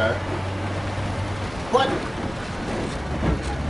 Okay. What?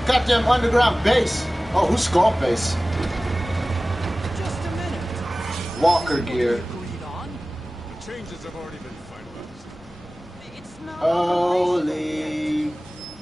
Goddamn underground base. Oh, who's Skull Face? Just a minute. Walker gear. Changes have already been finalized. It's not Holy.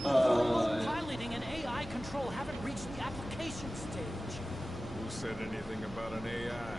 Uh, piloting and AI control haven't reached the application stage. Who said anything about an AI?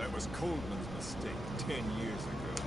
That was Coldman's mistake ten years ago.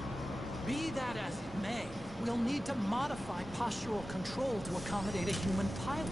Be that as it may, we'll need to modify postural control to accommodate a human pilot.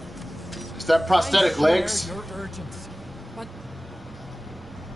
is that prosthetic I share legs? Your urgency, but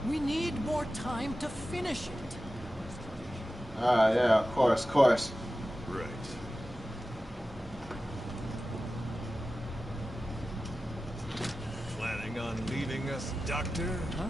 we need more time to finish it. Ah, yeah, of course, of course. Right. Planning on leaving us, Doctor? Huh?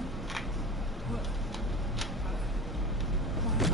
I'm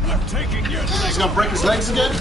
taking your He's gonna break his legs again?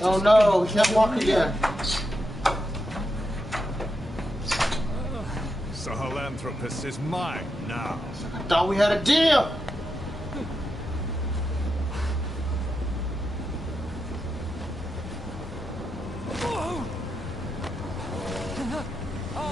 Oh no, he can't walk again. Uh, Sahelanthropus is mine now. I thought we had a deal.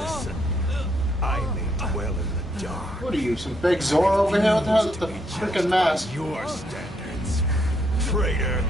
Listen, I may dwell in the dark. What are you, some fake Zorro over here? What the hell is the freaking mask? Your standards, traitor.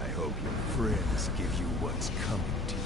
I hope your friends give you what's coming to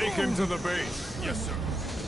you. Take him to the base. Yes, sir.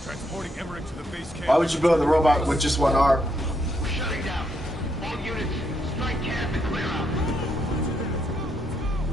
Transporting Emmerich to the base camp. Why would you build a robot with just one arm? We're shutting down. All units, strike camp and clear out.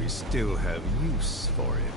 We still have use for him.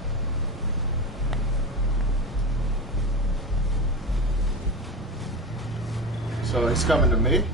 So he's coming to me?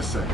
Second.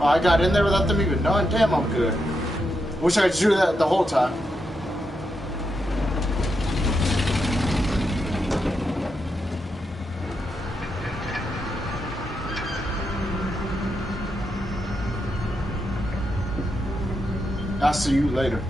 Oh, I got in there without them even knowing. Damn, I'm good. Wish I could do that the whole time. I'll see you later.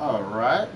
All right.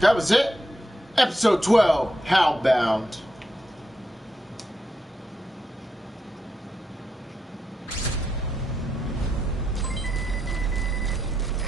That was it. Episode 12, Hellbound.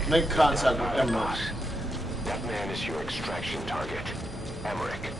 Make contact with. Boss, that man is your extraction target. Emmerich.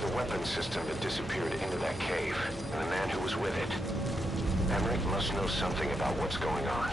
The weapon system that disappeared into that cave, and the man who was with it. Emmerich must know something about what's going on.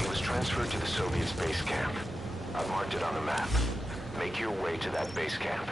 He was transferred to the Soviet base camp. I've marked it on the map. Make your way to that base camp.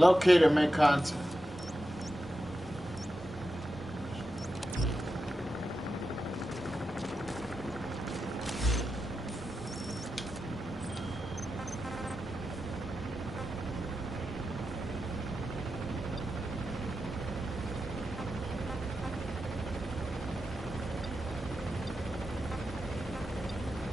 Locate and make contact.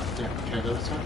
Oh, damn, can I go this way?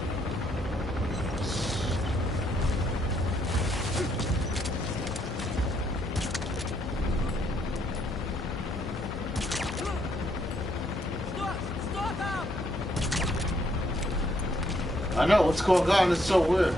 I know, what's going on? It's so weird.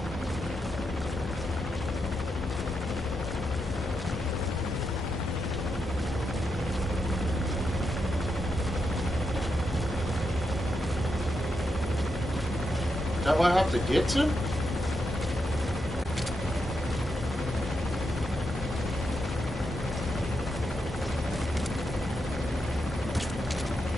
That what I have to get to?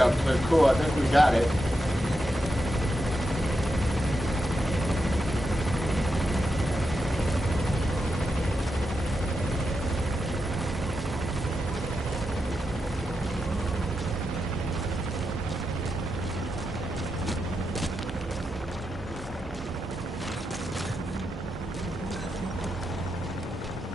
Man, we just got clear cool.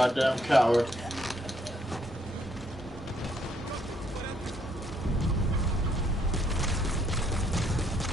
Goddamn coward.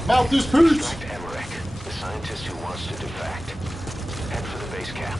Malthus Pooch! Extract Emmerich, the scientist who wants to defect. Head for the base camp.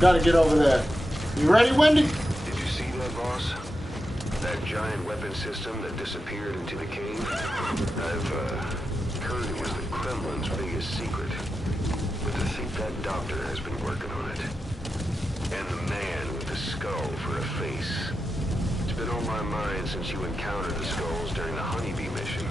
Gotta get over there. You ready, Wendy? Did you see that, boss? That giant weapon system that disappeared into the cave? I've, uh, heard it was the Kremlin's biggest secret. But to think that doctor has been working on it. And the man with the skull for a face. It's been on my mind since you encountered the skulls during the honeybee mission.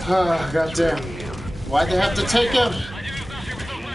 Ah, goddamn. Why'd they have to take him?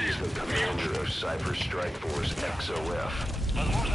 He's the commander of Cipher Strike Force XOF.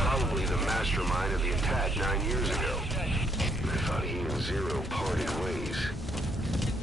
Probably the mastermind of the attack nine years ago. I thought he and Zero parted ways.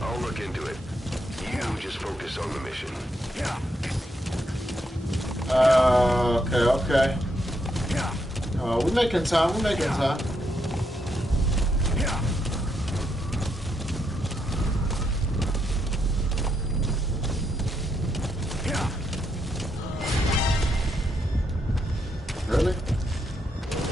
I'll look into it. You just focus on the mission. Yeah. Uh, okay, okay. Uh, we're making time, we're making time.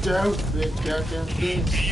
Stupid goddamn things.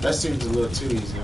That seems a little too easy,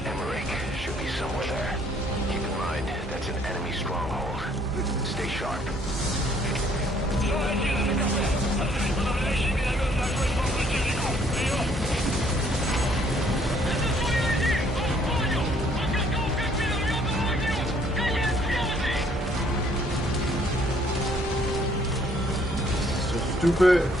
stupid.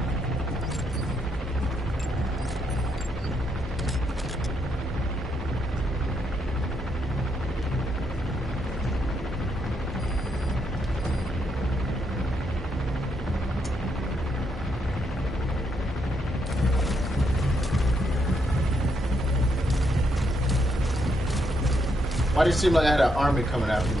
Why did it seem like I had an army coming after me?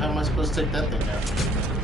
How am I supposed to take that thing out?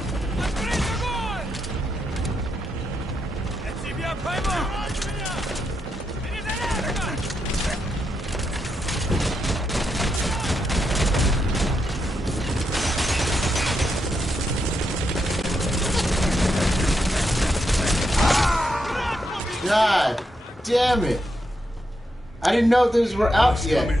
Know those were out yet.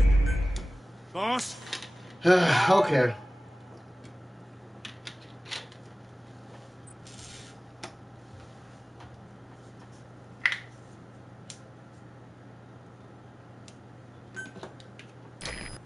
Boss? okay.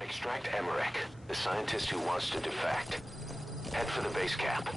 Extract Emmerich, the scientist who wants to defect. Head for the base cap.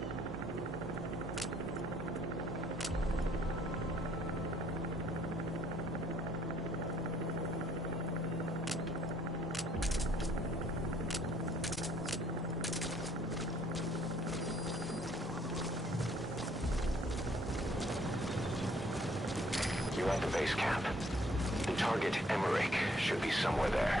Target, Emmerich, should be somewhere there.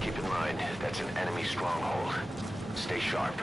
Keep in mind, that's an enemy stronghold. Stay sharp.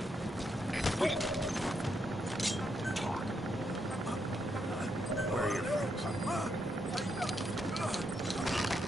Where are your friends?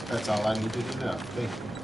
That's all I needed to know. Thank you.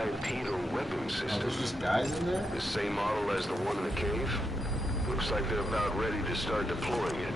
Bipedal weapon Oh, there's just guys in there? The same model as the one in the cave? Looks like they're about ready to start deploying it.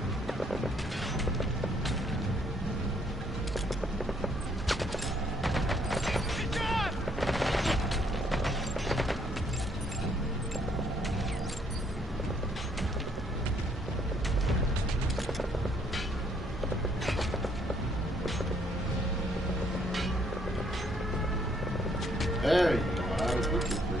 There you go. I was looking for you.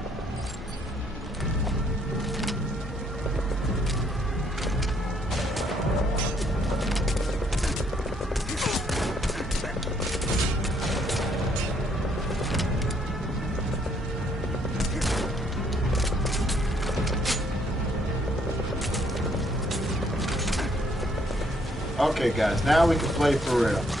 Okay guys, now we can play for real.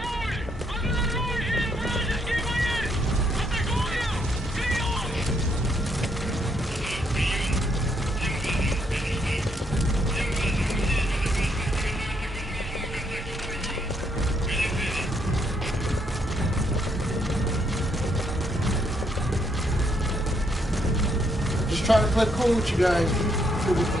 To play cool you guys.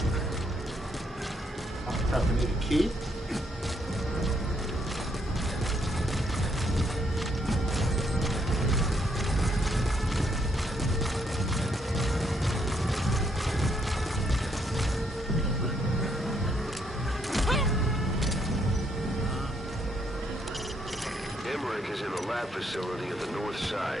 Facility at the north side.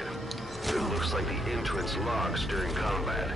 It looks like the entrance locks during combat.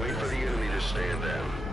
Wait for the enemy to stand down.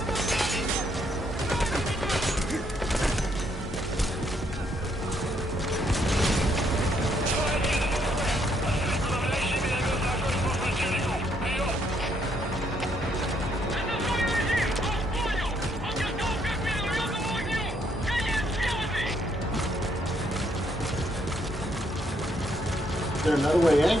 other way in.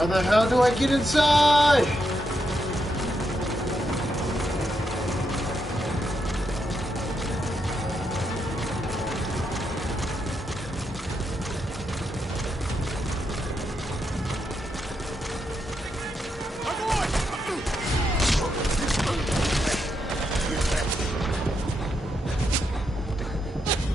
How the hell do I get inside?